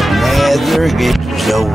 ganze Slimsine, Nashio,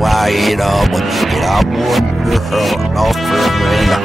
Johnson, Rio, Slouchine.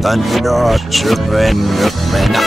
Thunder, surrender, surrender.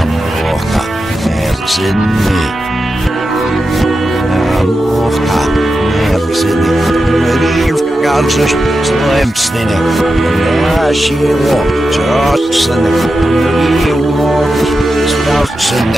Amorca, Sydney. Amorca, Sydney. Ready, ganze Slimstine. Nashio, Johnson, Rio, Stoutzen.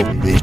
Nepdi,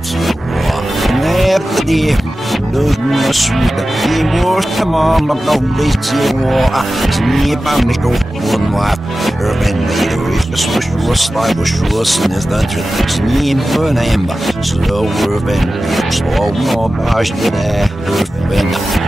dugna suda, i måste mamma blåblit sjoa, snipa mig kokon och Urban leader is the swish was slide was sure in his dungeon. Sneam for name, slow urban, slow more bash to that.